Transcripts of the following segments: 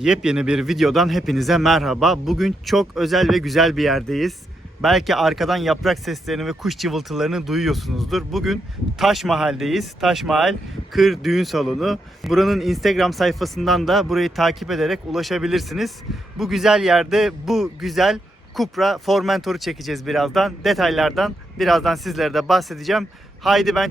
Yepyeni bir videodan hepinize merhaba. Bugün çok özel ve güzel bir yerdeyiz. Belki arkadan yaprak seslerini ve kuş cıvıltılarını duyuyorsunuzdur. Bugün Taş Mahal'deyiz. Taş Mahal Kır Düğün Salonu. Buranın Instagram sayfasından da burayı takip ederek ulaşabilirsiniz. Bu güzel yerde bu güzel Cupra Formentor'u çekeceğiz birazdan. Detaylardan birazdan sizlere de bahsedeceğim. Haydi ben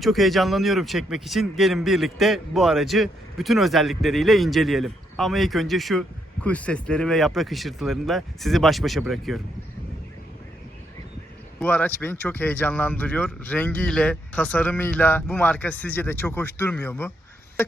çok heyecanlanıyorum çekmek için. Gelin birlikte bu aracı bütün özellikleriyle inceleyelim. Ama ilk önce şu kuş sesleri ve yaprak hışırtılarında sizi baş başa bırakıyorum. Bu araç beni çok heyecanlandırıyor. Rengiyle, tasarımıyla bu marka sizce de çok hoş durmuyor mu?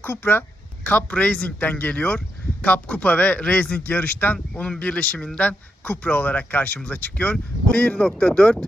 Cupra Cup Racing'den geliyor. Cup Kupa ve Racing yarıştan onun birleşiminden Cupra olarak karşımıza çıkıyor. Bu 1.4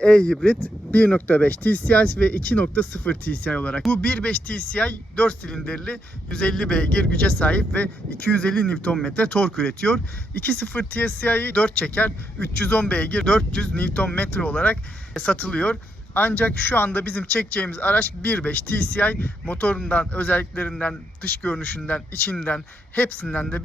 e-hibrit 1.5 TCI ve 2.0 TCI olarak. Bu 1.5 TCI 4 silindirli 150 beygir güce sahip ve 250 Nm tork üretiyor. 2.0 TCI 4 çeker 310 beygir 400 Nm olarak satılıyor. Ancak şu anda bizim çekeceğimiz araç 1.5 TCI motorundan, özelliklerinden, dış görünüşünden, içinden hepsinden de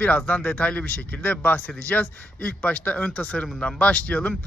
birazdan detaylı bir şekilde bahsedeceğiz. İlk başta ön tasarımından başlayalım.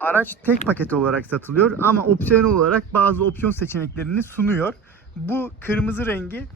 Araç tek paket olarak satılıyor ama opsiyonel olarak bazı opsiyon seçeneklerini sunuyor. Bu kırmızı rengi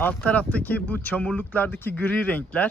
alt taraftaki bu çamurluklardaki gri renkler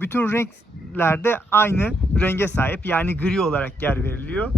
bütün renklerde aynı renge sahip yani gri olarak yer veriliyor.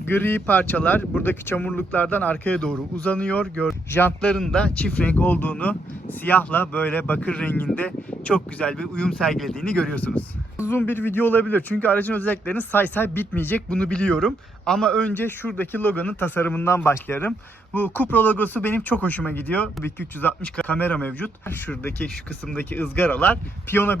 Gri parçalar buradaki çamurluklardan arkaya doğru uzanıyor. Gör jantların da çift renk olduğunu siyahla böyle bakır renginde çok güzel bir uyum sergilediğini görüyorsunuz. Uzun bir video olabilir çünkü aracın özelliklerini say say bitmeyecek bunu biliyorum. Ama önce şuradaki logonun tasarımından başlayalım. Bu Cupra logosu benim çok hoşuma gidiyor. Tabii ki 360 kamera mevcut. Şuradaki şu kısımdaki ızgaralar piyano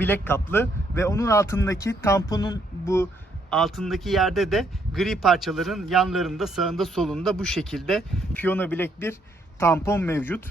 bilek kaplı ve onun altındaki tamponun bu altındaki yerde de gri parçaların yanlarında sağında solunda bu şekilde piyano bilek bir tampon mevcut.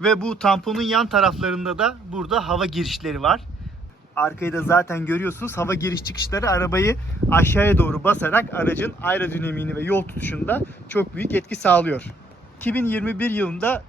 Ve bu tamponun yan taraflarında da burada hava girişleri var. Arkayı da zaten görüyorsunuz. Hava giriş çıkışları arabayı aşağıya doğru basarak aracın aerodinamiğini ve yol tutuşunda çok büyük etki sağlıyor. 2021 yılında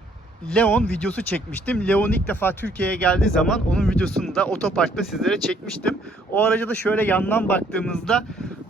Leon videosu çekmiştim. Leon ilk defa Türkiye'ye geldiği zaman onun videosunu da otoparkta sizlere çekmiştim. O araca da şöyle yandan baktığımızda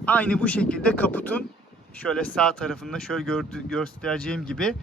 aynı bu şekilde kaputun şöyle sağ tarafında şöyle gördü, göstereceğim gibi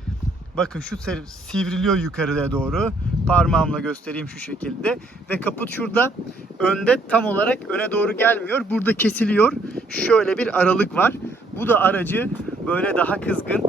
Bakın şu sivriliyor yukarıya doğru. Parmağımla göstereyim şu şekilde. Ve kaput şurada önde tam olarak öne doğru gelmiyor. Burada kesiliyor. Şöyle bir aralık var. Bu da aracı böyle daha kızgın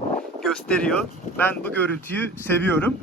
gösteriyor. Ben bu görüntüyü seviyorum.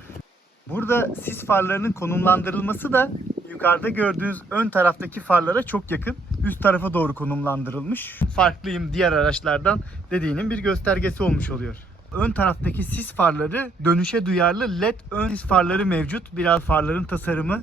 Burada sis farlarının konumlandırılması da yukarıda gördüğünüz ön taraftaki farlara çok yakın. Üst tarafa doğru konumlandırılmış. Farklıyım diğer araçlardan dediğinin bir göstergesi olmuş oluyor. Ön taraftaki sis farları dönüşe duyarlı led ön sis farları mevcut. Biraz farların tasarımı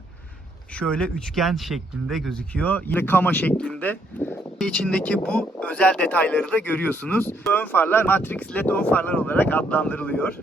şöyle üçgen şeklinde gözüküyor. Yine kama şeklinde. İçindeki bu özel detayları da görüyorsunuz. Ön farlar Matrix LED ön farlar olarak adlandırılıyor.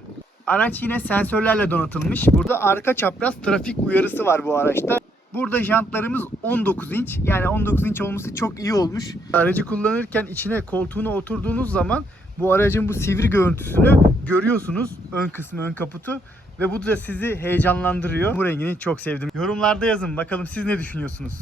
Araç yine sensörlerle donatılmış. Burada arka çapraz trafik uyarısı var bu araçta. Burada jantlarımız 19 inç. Yani 19 inç olması çok iyi olmuş. Aracı kullanırken içine koltuğuna oturduğunuz zaman bu aracın bu sivri görüntüsünü görüyorsunuz. Ön kısmı, ön kaputu. Ve bu da sizi heyecanlandırıyor. Bu rengini çok sevdim. Yorumlarda yazın bakalım siz ne düşünüyorsunuz?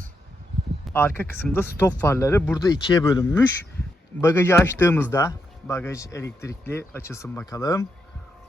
Arka kısımda stop farları burada ikiye bölünmüş. Bagajı açtığımızda bagaj elektrikli açılsın bakalım.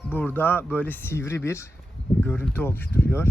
Burada böyle sivri bir görüntü oluşturuyor.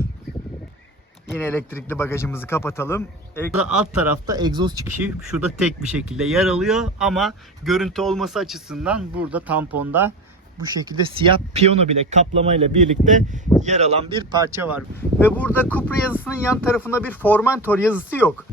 Yine elektrikli bagajımızı kapatalım. Burada alt tarafta egzoz çıkışı şurada tek bir şekilde yer alıyor ama görüntü olması açısından burada tamponda bu şekilde siyah piyano bile kaplamayla birlikte yer alan bir parça var. Ve burada Cupra yazısının yan tarafında bir Formentor yazısı yok.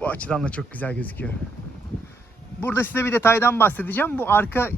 Bu açıdan da çok güzel gözüküyor. Burada size bir detaydan bahsedeceğim. Bu arka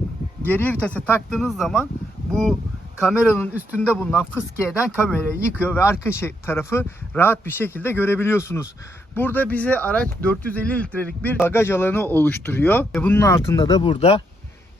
geriye vitese taktığınız zaman bu kameranın üstünde bulunan fıskiyeden kamerayı yıkıyor ve arka şey, tarafı rahat bir şekilde görebiliyorsunuz. Burada bize araç 450 litrelik bir bagaj alanı oluşturuyor. Ve bunun altında da burada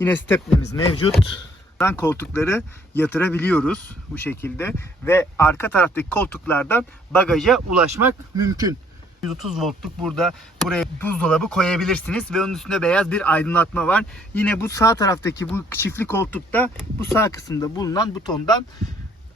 yine stepnemiz mevcut. Buradan koltukları yatırabiliyoruz bu şekilde ve arka taraftaki koltuklardan bagaja ulaşmak mümkün. 130 voltluk burada buraya buzdolabı koyabilirsiniz ve onun üstünde beyaz bir aydınlatma var. Yine bu sağ taraftaki bu çiftli koltukta bu sağ kısımda bulunan butondan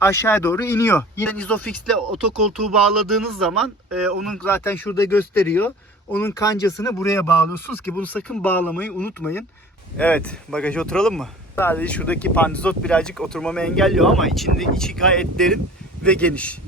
aşağıya doğru iniyor. Yine Isofix ile otokoltuğu bağladığınız zaman e, onun zaten şurada gösteriyor. Onun kancasını buraya bağlıyorsunuz ki bunu sakın bağlamayı unutmayın. Evet bagaja oturalım mı? Sadece şuradaki pandizot birazcık oturmamı engelliyor ama içinde içi gayet derin ve geniş.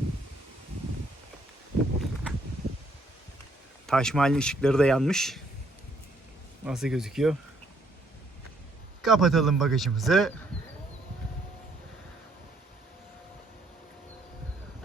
Taş mahallenin ışıkları da yanmış. Nasıl gözüküyor? Kapatalım bagajımızı.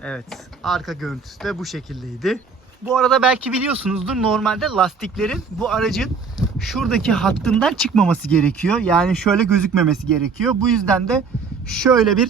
Evet, arka görüntüsü de bu şekildeydi. Bu arada belki biliyorsunuzdur normalde lastiklerin bu aracın şuradaki hattından çıkmaması gerekiyor. Yani şöyle gözükmemesi gerekiyor. Bu yüzden de şöyle bir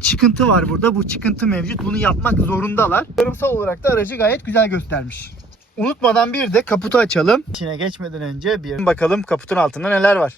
çıkıntı var burada. Bu çıkıntı mevcut. Bunu yapmak zorundalar. Yarımsal olarak da aracı gayet güzel göstermiş. Unutmadan bir de kaputu açalım. İçine geçmeden önce bir bakalım kaputun altında neler var.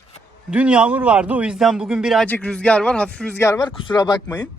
Dün yağmur vardı o yüzden bugün birazcık rüzgar var. Hafif rüzgar var kusura bakmayın.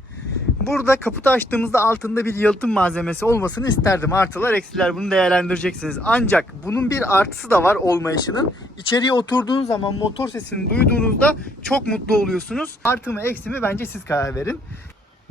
Burada kaputu açtığımızda altında bir yalıtım malzemesi olmasını isterdim. Artılar eksiler bunu değerlendireceksiniz. Ancak bunun bir artısı da var olmayışının. İçeriye oturduğunuz zaman motor sesini duyduğunuzda çok mutlu oluyorsunuz. Artı mı eksi mi bence siz karar verin.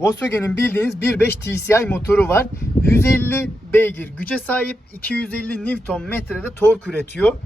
Volkswagen'in bildiğiniz 1.5 TCI motoru var. 150 beygir güce sahip, 250 Nm de tork üretiyor.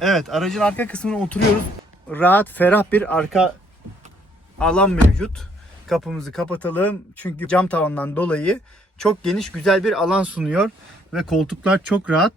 Evet, aracın arka kısmına oturuyoruz. Rahat, ferah bir arka alan mevcut. Kapımızı kapatalım. Çünkü cam tavandan dolayı çok geniş, güzel bir alan sunuyor ve koltuklar çok rahat.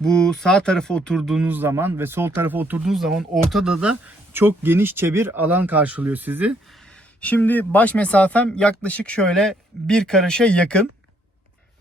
Bu sağ tarafa oturduğunuz zaman ve sol tarafa oturduğunuz zaman ortada da çok genişçe bir alan karşılıyor sizi. Şimdi baş mesafem yaklaşık şöyle bir karışa yakın.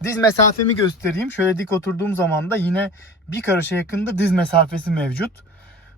Diz mesafemi göstereyim. Şöyle dik oturduğum zaman da yine bir karışa yakında diz mesafesi mevcut.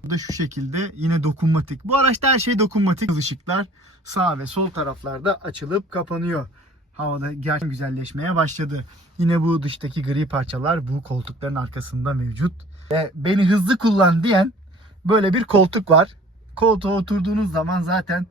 Bu da şu şekilde yine dokunmatik. Bu araçta her şey dokunmatik. Işıklar sağ ve sol taraflarda açılıp kapanıyor. Havada gerçekten güzelleşmeye başladı. Yine bu dıştaki gri parçalar bu koltukların arkasında mevcut. Ve beni hızlı kullan diyen böyle bir koltuk var. Koltuğa oturduğunuz zaman zaten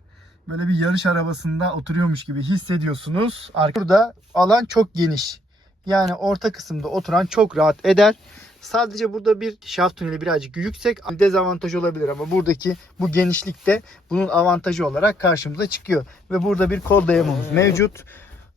böyle bir yarış arabasında oturuyormuş gibi hissediyorsunuz. Burada alan çok geniş. Yani orta kısımda oturan çok rahat eder. Sadece burada bir şaft tüneli birazcık yüksek dezavantaj olabilir ama buradaki bu genişlikte bunun avantajı olarak karşımıza çıkıyor. Ve burada bir kol dayamamız mevcut.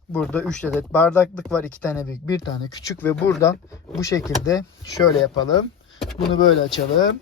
Burada 3 adet bardaklık var. 2 tane büyük, bir tane küçük ve buradan bu şekilde şöyle yapalım. Bunu böyle açalım.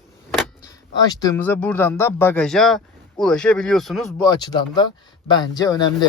Açtığımızda buradan da bagaja ulaşabiliyorsunuz. Bu açıdan da bence önemli.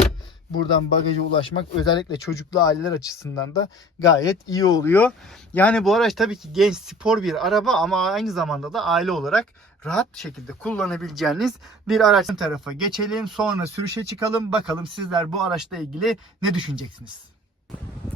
Buradan bagaja ulaşmak özellikle çocuklu aileler açısından da gayet iyi oluyor. Yani bu araç tabii ki genç spor bir araba ama aynı zamanda da aile olarak rahat şekilde kullanabileceğiniz bir araç tarafa geçelim. Sonra sürüşe çıkalım. Bakalım sizler bu araçla ilgili ne düşüneceksiniz?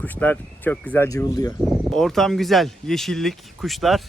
Kuşlar çok güzel cıvıldıyor. Ortam güzel. Yeşillik, kuşlar.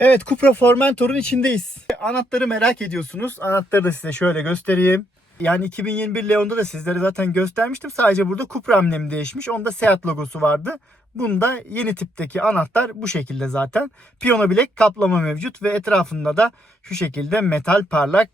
Evet Cupra Formentor'un içindeyiz. Anahtarı merak ediyorsunuz. Anahtarı da size şöyle göstereyim. Yani 2021 Leon'da da sizlere zaten göstermiştim. Sadece burada Cupra amblemi değişmiş. Onda Seat logosu vardı. Bunda yeni tipteki anahtar bu şekilde zaten. Piyano bilek kaplama mevcut ve etrafında da şu şekilde metal parlak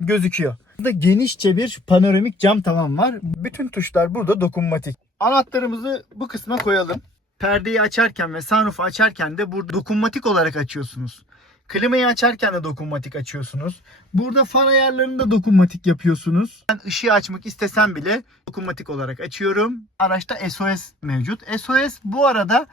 gözüküyor. Burada genişçe bir panoramik cam tavan var. Bütün tuşlar burada dokunmatik. Anahtarımızı bu kısma koyalım. Perdeyi açarken ve sunroof'u açarken de burada dokunmatik olarak açıyorsunuz. Klimayı açarken de dokunmatik açıyorsunuz. Burada far ayarlarını da dokunmatik yapıyorsunuz. Ben ışığı açmak istesem bile dokunmatik olarak açıyorum. Araçta SOS mevcut. SOS bu arada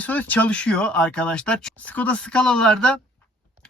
SOS çalışıyor arkadaşlar. Skoda skalalarda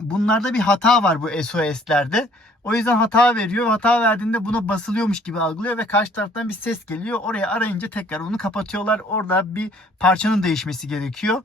bunlarda bir hata var bu SOS'lerde. O yüzden hata veriyor. Hata verdiğinde buna basılıyormuş gibi algılıyor ve karşı taraftan bir ses geliyor. Oraya arayınca tekrar onu kapatıyorlar. Orada bir parçanın değişmesi gerekiyor.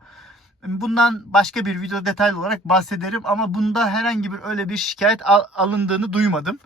Bundan başka bir video detaylı olarak bahsederim ama bunda herhangi bir öyle bir şikayet al- alındığını duymadım.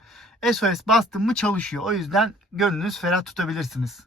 SOS bastım mı çalışıyor. O yüzden gönlünüz ferah tutabilirsiniz.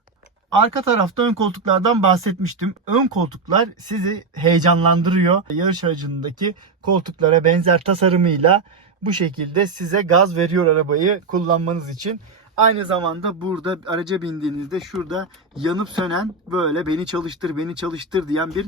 Arka tarafta ön koltuklardan bahsetmiştim. Ön koltuklar sizi heyecanlandırıyor. Yarış aracındaki koltuklara benzer tasarımıyla bu şekilde size gaz veriyor arabayı kullanmanız için. Aynı zamanda burada araca bindiğinizde şurada yanıp sönen böyle beni çalıştır beni çalıştır diyen bir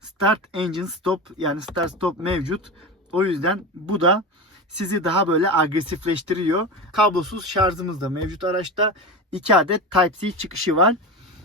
Start Engine Stop yani Start Stop mevcut. O yüzden bu da sizi daha böyle agresifleştiriyor. Kablosuz şarjımız da mevcut araçta. 2 adet Type-C çıkışı var.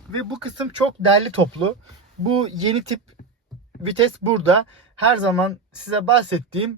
Ve bu kısım çok derli toplu. Bu yeni tip vites burada. Her zaman size bahsettiğim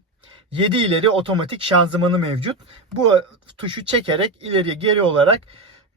7 ileri otomatik şanzımanı mevcut. Bu tuşu çekerek ileriye geri olarak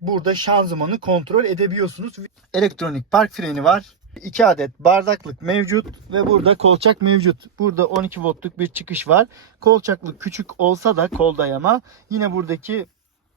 burada şanzımanı kontrol edebiliyorsunuz. Elektronik park freni var. 2 adet bardaklık mevcut ve burada kolçak mevcut. Burada 12 voltluk bir çıkış var. Kolçaklık küçük olsa da kol dayama yine buradaki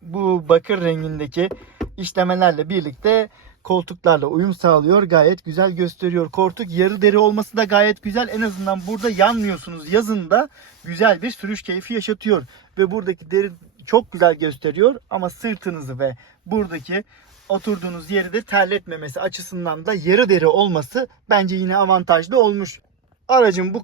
bu bakır rengindeki işlemelerle birlikte koltuklarla uyum sağlıyor. Gayet güzel gösteriyor. Koltuk yarı deri olması da gayet güzel. En azından burada yanmıyorsunuz. Yazında güzel bir sürüş keyfi yaşatıyor. Ve buradaki deri çok güzel gösteriyor. Ama sırtınızı ve buradaki oturduğunuz yeri de terletmemesi açısından da yarı deri olması bence yine avantajlı olmuş. Aracın bu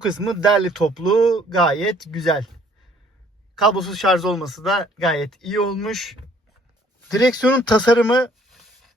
kısmı derli toplu gayet güzel. Kablosuz şarj olması da gayet iyi olmuş. Direksiyonun tasarımı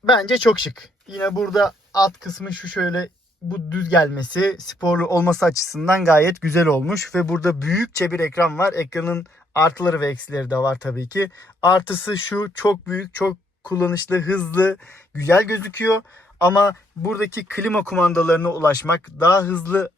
bence çok şık. Yine burada alt kısmı şu şöyle bu düz gelmesi sporlu olması açısından gayet güzel olmuş ve burada büyükçe bir ekran var. Ekranın artıları ve eksileri de var tabii ki. Artısı şu çok büyük, çok kullanışlı, hızlı, güzel gözüküyor. Ama buradaki klima kumandalarına ulaşmak, daha hızlı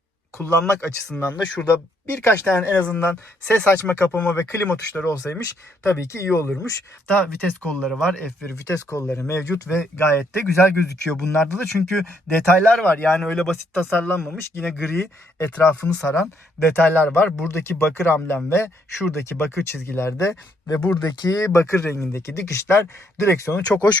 kullanmak açısından da şurada birkaç tane en azından ses açma kapama ve klima tuşları olsaymış tabii ki iyi olurmuş. Daha vites kolları var. F1 vites kolları mevcut ve gayet de güzel gözüküyor bunlarda da çünkü detaylar var. Yani öyle basit tasarlanmamış. Yine gri etrafını saran detaylar var. Buradaki bakır amblem ve şuradaki bakır çizgilerde ve buradaki bakır rengindeki dikişler direksiyonu çok hoş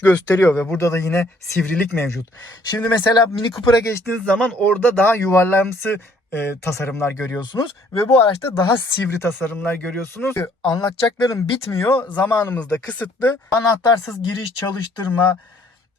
gösteriyor ve burada da yine sivrilik mevcut. Şimdi mesela Mini Cooper'a geçtiğiniz zaman orada daha yuvarlamsı e, tasarımlar görüyorsunuz ve bu araçta daha sivri tasarımlar görüyorsunuz. Anlatacaklarım bitmiyor. Zamanımız da kısıtlı. Anahtarsız giriş, çalıştırma,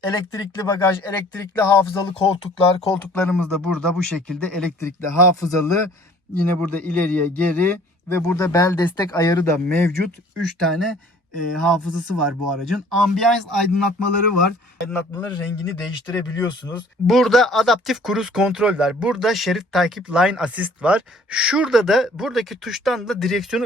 elektrikli bagaj, elektrikli hafızalı koltuklar. Koltuklarımız da burada bu şekilde elektrikli hafızalı. Yine burada ileriye geri ve burada bel destek ayarı da mevcut. 3 tane e, hafızası var bu aracın. Ambiyans aydınlatmaları var. Aydınlatmaların rengini değiştirebiliyorsunuz. Burada adaptif kruz kontrol var. Burada şerit takip line assist var. Şurada da buradaki tuştan da direksiyonu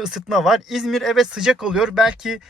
ısıtma var. İzmir evet sıcak oluyor. Belki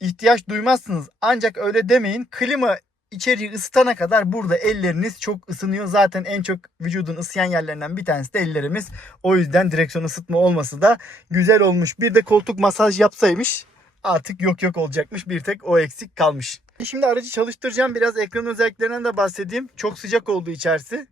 ihtiyaç duymazsınız. Ancak öyle demeyin. Klima içeriği ısıtana kadar burada elleriniz çok ısınıyor. Zaten en çok vücudun ısıyan yerlerinden bir tanesi de ellerimiz. O yüzden direksiyon ısıtma olması da güzel olmuş. Bir de koltuk masaj yapsaymış artık yok yok olacakmış. Bir tek o eksik kalmış. Şimdi aracı çalıştıracağım. Biraz ekran özelliklerinden de bahsedeyim. Çok sıcak oldu içerisi.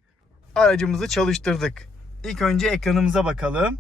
Aracımızı çalıştırdık. İlk önce ekranımıza bakalım.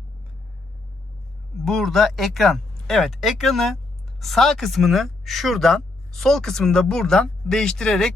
Burada ekran. Evet ekranı sağ kısmını şuradan sol kısmını da buradan değiştirerek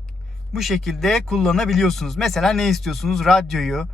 bu şekilde kullanabiliyorsunuz. Mesela ne istiyorsunuz? Radyoyu,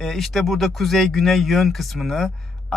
e, işte burada kuzey güney yön kısmını,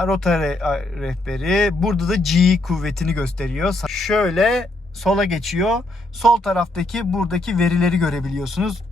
rota re- rehberi. Burada da G kuvvetini gösteriyor. Şöyle sola geçiyor. Sol taraftaki buradaki verileri görebiliyorsunuz.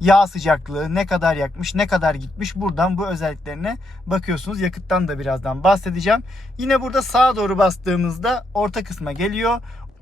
Yağ sıcaklığı ne kadar yakmış, ne kadar gitmiş. Buradan bu özelliklerine bakıyorsunuz. Yakıttan da birazdan bahsedeceğim. Yine burada sağa doğru bastığımızda orta kısma geliyor.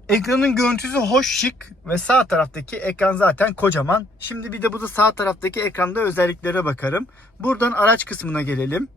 Ekranın görüntüsü hoş şık ve sağ taraftaki ekran zaten kocaman. Şimdi bir de bu da sağ taraftaki ekranda özelliklere bakarım. Buradan araç kısmına gelelim.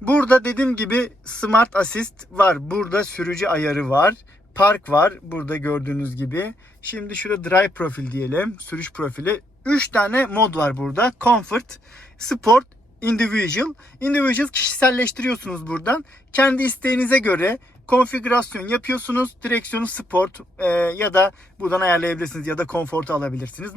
Burada dediğim gibi Smart Assist var. Burada sürücü ayarı var. Park var. Burada gördüğünüz gibi. Şimdi şurada Drive Profil diyelim. Sürüş profili. 3 tane mod var burada. Comfort, Sport, Individual. Individual kişiselleştiriyorsunuz buradan. Kendi isteğinize göre konfigürasyon yapıyorsunuz. Direksiyonu sport e, ya da buradan ayarlayabilirsiniz ya da konfortu alabilirsiniz.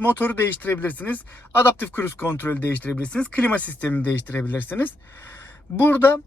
Motoru değiştirebilirsiniz. Adaptif cruise kontrolü değiştirebilirsiniz. Klima sistemini değiştirebilirsiniz. Burada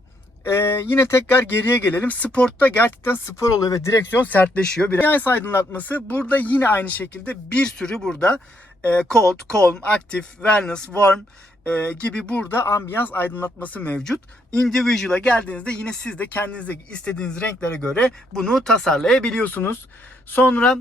e, yine tekrar geriye gelelim. Sportta gerçekten spor oluyor ve direksiyon sertleşiyor. Bir Yay aydınlatması burada yine aynı şekilde bir sürü burada e, cold, calm, active, wellness, warm e, gibi burada ambiyans aydınlatması mevcut. Individual'a geldiğinizde yine siz de kendinize istediğiniz renklere göre bunu tasarlayabiliyorsunuz. Sonra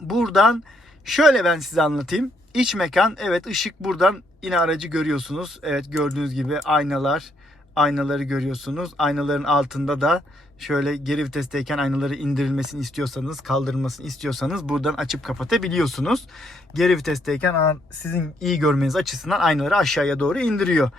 buradan şöyle ben size anlatayım. İç mekan evet ışık buradan yine aracı görüyorsunuz. Evet gördüğünüz gibi aynalar aynaları görüyorsunuz. Aynaların altında da şöyle geri vitesteyken aynaları indirilmesini istiyorsanız, kaldırılmasını istiyorsanız buradan açıp kapatabiliyorsunuz. Geri vitesteyken sizin iyi görmeniz açısından aynaları aşağıya doğru indiriyor.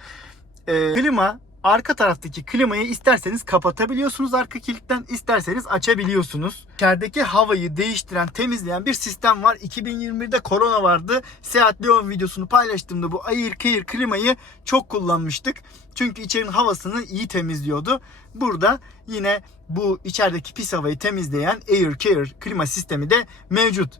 Ee, klima arka taraftaki klimayı isterseniz kapatabiliyorsunuz arka kilitten isterseniz açabiliyorsunuz. İçerideki havayı değiştiren, temizleyen bir sistem var. 2021'de korona vardı. Seat Leon videosunu paylaştığımda bu Air Care klimayı çok kullanmıştık. Çünkü içerinin havasını iyi temizliyordu. Burada yine bu içerideki pis havayı temizleyen Air Care klima sistemi de mevcut.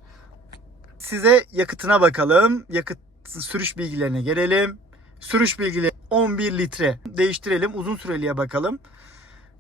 Size yakıtına bakalım. Yakıt sürüş bilgilerine gelelim. Sürüş bilgileri 11 litre. Değiştirelim. Uzun süreliye bakalım.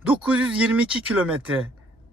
922 kilometre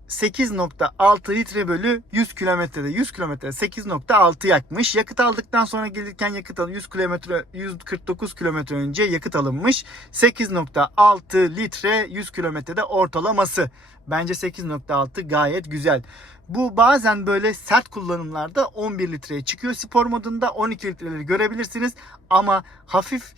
8.6 litre bölü 100 kilometrede 100 kilometre 8.6 yakmış. Yakıt aldıktan sonra gelirken yakıt al 100 kilometre 149 kilometre önce yakıt alınmış. 8.6 litre 100 kilometrede ortalaması. Bence 8.6 gayet güzel. Bu bazen böyle sert kullanımlarda 11 litreye çıkıyor. Spor modunda 12 litreleri görebilirsiniz. Ama hafif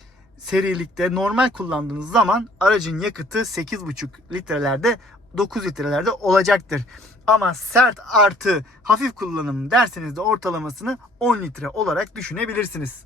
serilikte normal kullandığınız zaman aracın yakıtı 8.5 litrelerde 9 litrelerde olacaktır. Ama sert artı hafif kullanım derseniz de ortalamasını 10 litre olarak düşünebilirsiniz.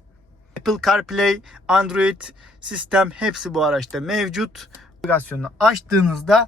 Apple CarPlay, Android sistem hepsi bu araçta mevcut. Navigasyonu açtığınızda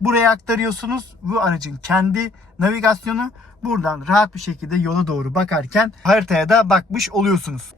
buraya aktarıyorsunuz. Bu aracın kendi navigasyonu. Buradan rahat bir şekilde yola doğru bakarken haritaya da bakmış oluyorsunuz.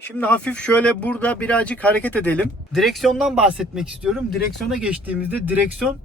Şimdi hafif şöyle burada birazcık hareket edelim. Direksiyondan bahsetmek istiyorum. Direksiyona geçtiğimizde direksiyon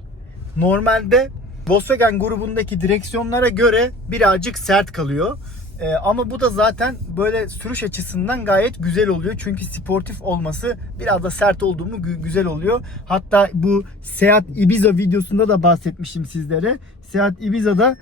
normalde Volkswagen grubundaki direksiyonlara göre birazcık sert kalıyor. Ee, ama bu da zaten böyle sürüş açısından gayet güzel oluyor. Çünkü sportif olması biraz da sert olduğu mu gü- güzel oluyor. Hatta bu Seat Ibiza videosunda da bahsetmiştim sizlere. Seat Ibiza'da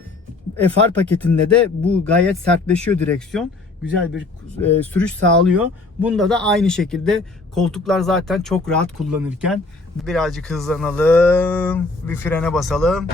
FR paketinde de bu gayet sertleşiyor direksiyon. Güzel bir e, sürüş sağlıyor. Bunda da aynı şekilde koltuklar zaten çok rahat kullanırken birazcık hızlanalım. Bir frene basalım.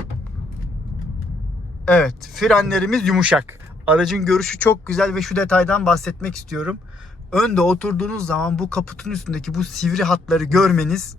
Evet, frenlerimiz yumuşak. Aracın görüşü çok güzel ve şu detaydan bahsetmek istiyorum. Önde oturduğunuz zaman bu kaputun üstündeki bu sivri hatları görmeniz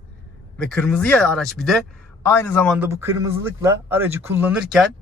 ve kırmızı ya araç bir de aynı zamanda bu kırmızılıkla aracı kullanırken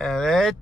evet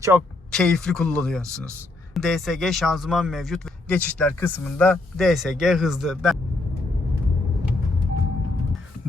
çok keyifli kullanıyorsunuz. DSG şanzıman mevcut. Geçişler kısmında DSG hızlı. Ben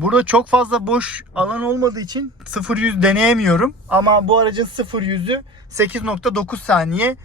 Burada çok fazla boş alan olmadığı için 0-100 deneyemiyorum. Ama bu aracın 0-100'ü 8.9 saniye.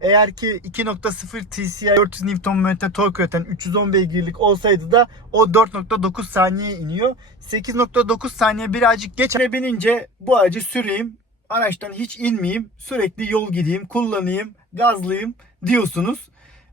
Eğer ki 2.0 TCI 400 Nm tork üreten 310 beygirlik olsaydı da o 4.9 saniye iniyor. 8.9 saniye birazcık geç binince bu aracı süreyim. Araçtan hiç inmeyeyim. Sürekli yol gideyim, kullanayım, gazlayayım diyorsunuz.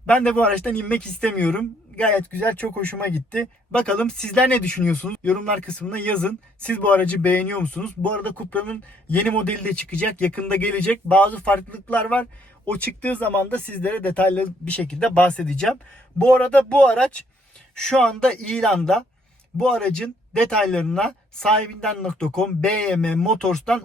Ben de bu araçtan inmek istemiyorum. Gayet güzel, çok hoşuma gitti. Bakalım sizler ne düşünüyorsunuz? Yorumlar kısmına yazın. Siz bu aracı beğeniyor musunuz? Bu arada Cupra'nın yeni modeli de çıkacak. Yakında gelecek. Bazı farklılıklar var. O çıktığı zaman da sizlere detaylı bir şekilde bahsedeceğim. Bu arada bu araç şu anda ilanda. Bu aracın detaylarına sahibinden.com BM Motors'tan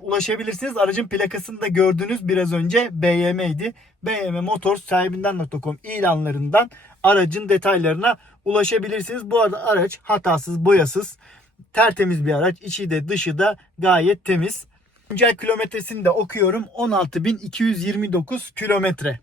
ulaşabilirsiniz. Aracın plakasını da gördünüz biraz önce BM'ydi. BM Motors sahibinden.com ilanlarından aracın detaylarına ulaşabilirsiniz. Bu arada araç hatasız, boyasız, tertemiz bir araç. İçi de dışı da gayet temiz. Güncel kilometresini de okuyorum. 16.229 kilometre.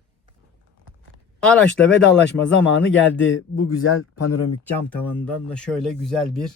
Araçla vedalaşma zamanı geldi. Bu güzel panoramik cam tavanından da şöyle güzel bir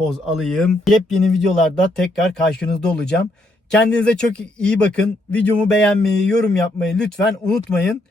poz alayım. Yepyeni videolarda tekrar karşınızda olacağım. Kendinize çok iyi bakın. Videomu beğenmeyi, yorum yapmayı lütfen unutmayın.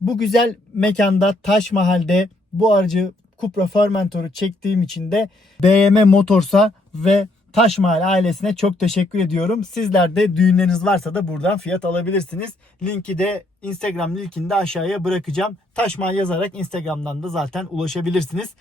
Bu güzel mekanda Taş Mahal'de bu aracı Cupra Formentor'u çektiğim için de BM Motors'a ve Taş Mahal ailesine çok teşekkür ediyorum. Sizler de düğünleriniz varsa da buradan fiyat alabilirsiniz. Linki de Instagram linkini de aşağıya bırakacağım. Taş Mahal yazarak Instagram'dan da zaten ulaşabilirsiniz.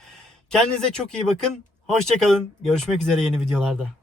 Kendinize çok iyi bakın. Hoşçakalın. Görüşmek üzere yeni videolarda.